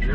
Yo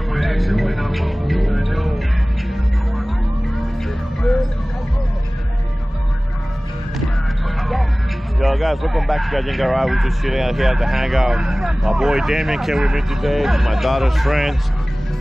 guys, welcome back to Gaijin Garage. We're just sitting out here at the hangout. My boy Damien came with me today. My daughter's friends.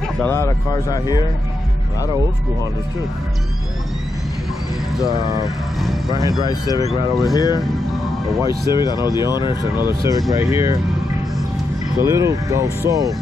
There's a lot of cars out here. A lot of old school Hondas too. The right hand drive Civic right over here. The white Civic, I know the owners. Another Civic right here. The little Del Sol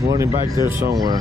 running back there somewhere.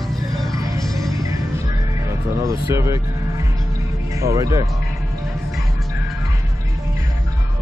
That's another Civic. Oh, right there.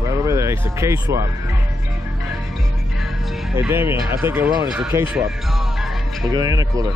Right over there, it's a K swap. Hey Damien, I think you're wrong, it's a K swap. Look at the intercooler.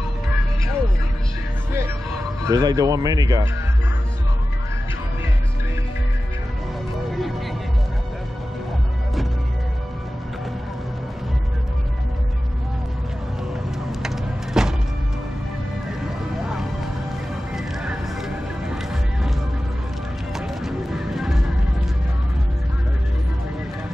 Just like the one Manny got.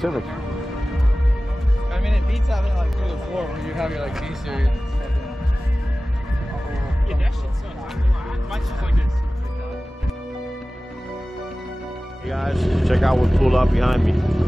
Civic. I mean, it beats having like through the floor when you have your like B series. Yeah, that shit sucks. I'm. Mine's just like this. Hey guys, check out what pulled up behind me.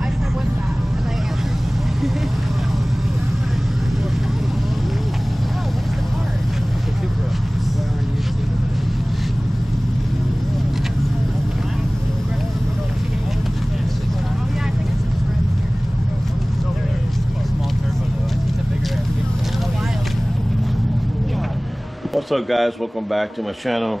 What's up guys, welcome back to my channel.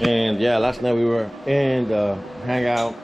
And yeah, last night we were in the hangout,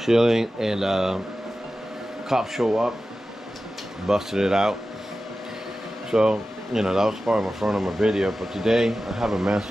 chilling, and uh, cops show up, busted it out. So, you know, that was part of my front of my video, but today I have a mess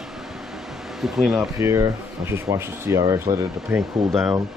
to clean up here. I just washed the CRX, let it, the paint cool down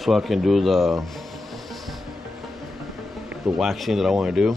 so I can do the the waxing that I want to do.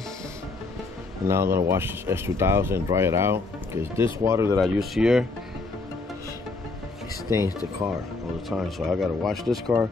And now I'm gonna wash this S2000 and dry it out because this water that I use here it stains the car all the time. So I gotta wash this car,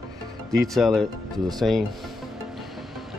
detail it, do the same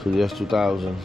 to the S2000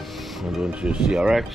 and do it to CRX.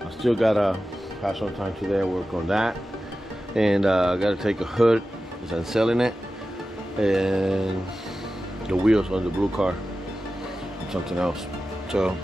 I still gotta pass some time today to work on that. And uh, I gotta take a hood because I'm selling it and the wheels on the blue car and something else. So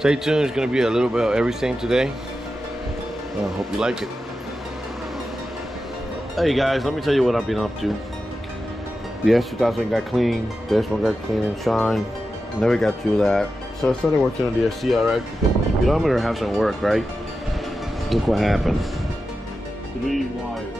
Stay tuned. It's going to be a little bit of everything today. I hope you like it. Hey guys, let me tell you what I've been up to. The S2000 got clean. This one got clean and shine. Never got through that. So I started working on the CRX because my speedometer hasn't worked, right? Look what happened. Three wires.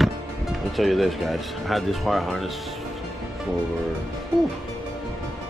Let me tell you this, guys. I had this wire harness for over whew,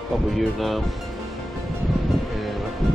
a couple years now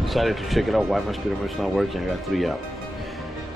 decided to check it out why my speedometer's not working. I got three out.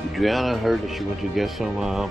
Adriana heard that she went to get some uh,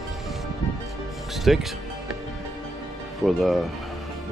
sticks for the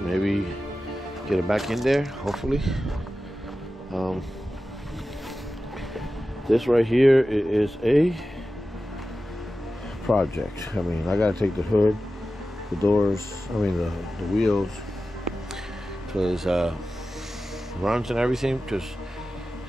maybe get it back in there, hopefully. Um, this right here is a project. I mean, I gotta take the hood, the doors, I mean the, the wheels, because uh, runs and everything, just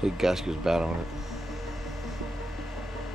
the gasket's bad on it.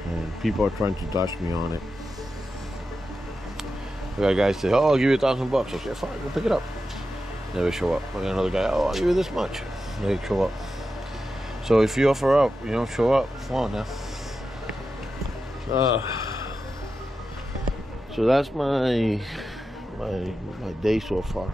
And people are trying to dodge me on it. I got guys say, "Oh, I'll give you a thousand bucks." I Okay, fine, go pick it up. Never show up. I got another guy, "Oh, I'll give you this much." They show up. So if you offer up, you don't show up. Come on now. Uh, so that's my my my day so far.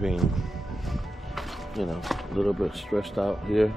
Being you know, a little bit stressed out here.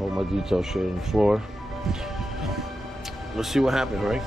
All my details showed on the floor. Let's see what happens, right?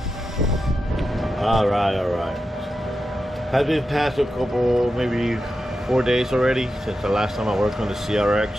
All right, all right. Has been past a couple, maybe four days already since the last time I worked on the CRX.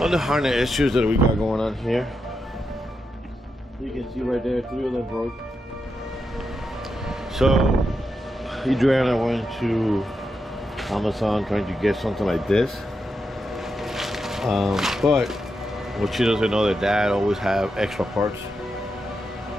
All the harness issues that we got going on here. You can see right there, three of them broke. So, Adriana went to Amazon trying to get something like this. Um, but what she doesn't know that dad always have extra parts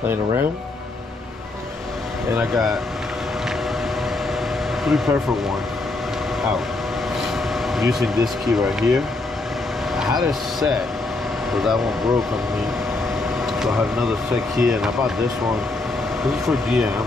laying around. And I got three perfect ones out using this key right here. I had it set, but that one broke on me. So I had another set key and I bought this one. This is for GM.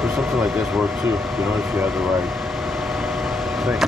Or something like this work too, you know, if you have the right thing.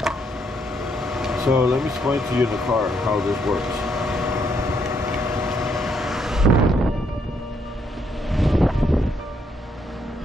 So let me explain to you in the car how this works.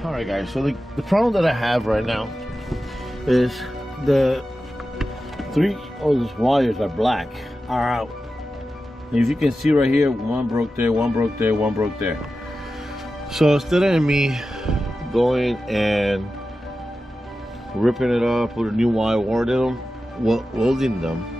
Alright guys, so the, the problem that I have right now is the three of those wires are black, are out. And if you can see right here, one broke there, one broke there, one broke there. So instead of me going and ripping it off, put a new wire, welding them, welding them,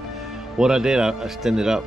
what I did, I, I extended up.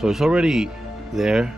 So it's already there.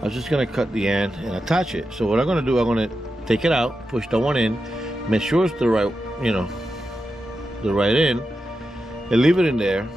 I was just gonna cut the end and attach it. So what I'm gonna do, I'm gonna take it out, push the one in, make sure it's the right, you know, the right end, and leave it in there.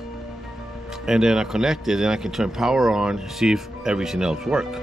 And then I connect it and I can turn power on, see if everything else works.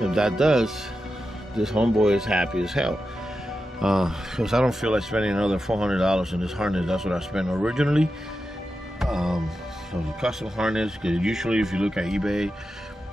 If that does, this homeboy is happy as hell. Because uh, I don't feel like spending another $400 in this harness. That's what I spent originally. Um, so the custom harness, because usually if you look at eBay,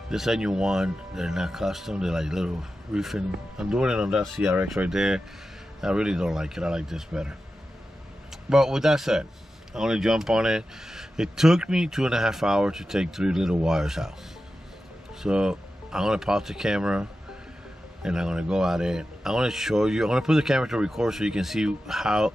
this new one, they're not custom. They're like little roofing. I'm doing it on that CRX right there. I really don't like it. I like this better. But with that said, I want to jump on it. It took me two and a half hours to take three little wires out. So I'm gonna pause the camera and I'm gonna go at it. I want to show you. I want to put the camera to record so you can see how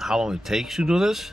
how long it takes to do this.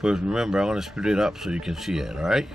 But remember, I'm gonna speed it up so you can see it. All right,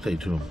stay tuned.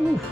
Oof,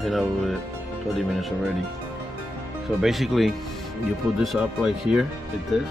been over 30 minutes already. So basically, you put this up like here, like this,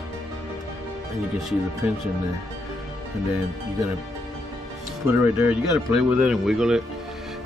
and you can see the pins in there. And then you're gonna put it right there. You gotta play with it and wiggle it,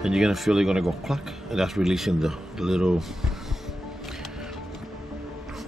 and you're gonna feel it gonna go clack, and that's releasing the, the little.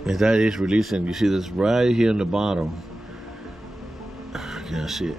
And that is releasing. You see this right here in the bottom. Can I see it?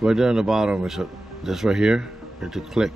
Right there in the bottom is this right here to click.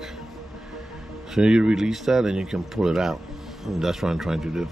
So you release that and you can pull it out. And that's what I'm trying to do.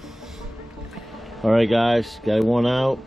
All right, guys, got one out.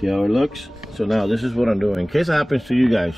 See how it looks? So now this is what I'm doing. In case it happens to you guys,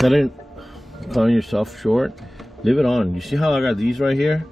of cutting yourself short, leave it on. You see how I got these right here?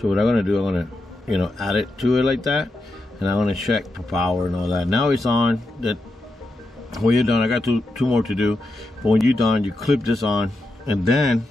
So what I'm gonna do, I'm gonna, you know, add it to it like that. And I'm gonna check for power and all that. Now it's on. That when you're done, I got two, two more to do. But when you're done, you clip this on and then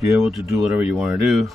you're able to do whatever you want to do.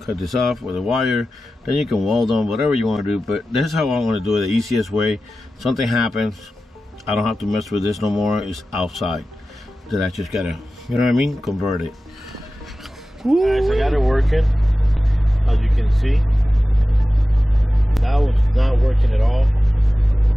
Cut this off with a wire. Then you can weld on whatever you want to do but this is how I want to do it the easiest way. Something happens I don't have to mess with this no more it's outside. Then I just gotta you know what I mean? Convert it. So I got it working as you can see. That was not working at all.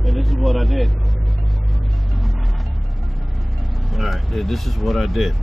And this is what I did. All right this is what I did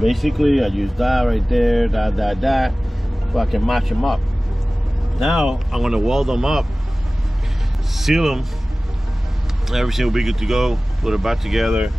basically I use that right there that that that so I can match them up now I'm gonna weld them up seal them everything will be good to go put it back together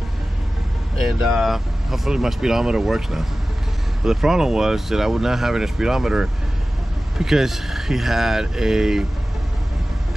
and uh, hopefully my speedometer works now. But the problem was that I would not have a speedometer because he had a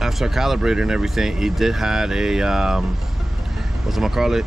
after I calibrated and everything, he did had a um, what's gonna call it?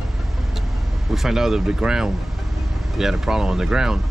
We found out that the ground we had a problem on the ground,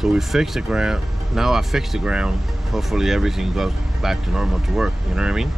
so we fixed the ground. Now I fixed the ground. Hopefully everything goes back to normal to work. You know what I mean?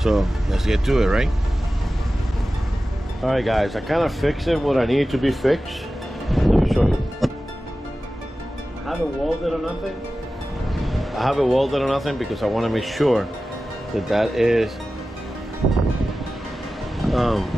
So let's get to it, right? All right, guys. I kind of fixed it what I needed to be fixed. Let me show you. I haven't welded or nothing. I haven't welded or nothing because I want to make sure that that is um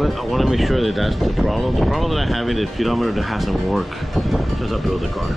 it it? I want to make sure that that's the problem. The problem that I have is the speedometer that hasn't worked since I built the car.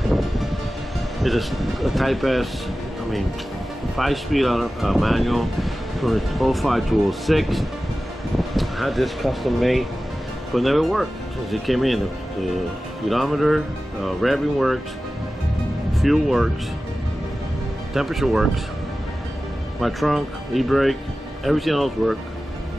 It's a, a Type S, I mean, five speed uh, manual from 05 to 06. I had this custom made, but never worked since it came in. The, the speedometer, uh, revving works, fuel works, temperature works, my trunk, e-brake, everything else worked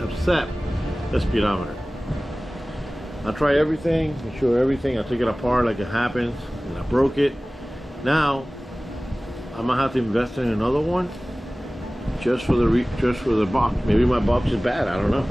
except the speedometer. I try everything, make sure everything, I took it apart like it happens, and I broke it. Now, I might have to invest in another one just for the just for the box. Maybe my box is bad, I don't know.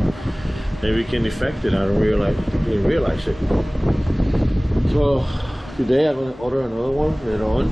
Maybe it can affect it, I don't realize, didn't realize it. So, today I'm gonna order another one later on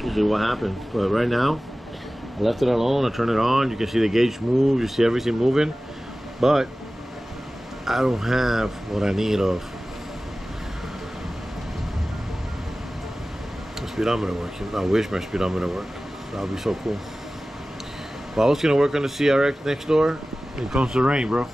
to see what happens. But right now, I left it alone. I turn it on. You can see the gauge move. You see everything moving. But I don't have what I need of speedometer working. I wish my speedometer worked. That would be so cool. But I was going to work on the CRX next door. It comes to rain, bro.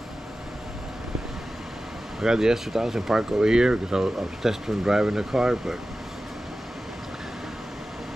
I got the S2000 parked over here because I was, I was testing driving the car, but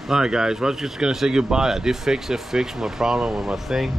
all right guys well, i was just gonna say goodbye i did fix it fix my problem with my thing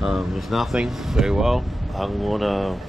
um, it's nothing very well i'm gonna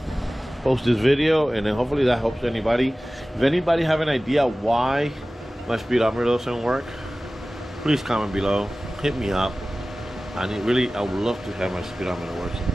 post this video and then hopefully that helps anybody. If anybody have an idea why my speedometer doesn't work please comment below. Hit me up. I need really i would love to have my speedometer working.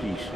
Peace